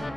Thank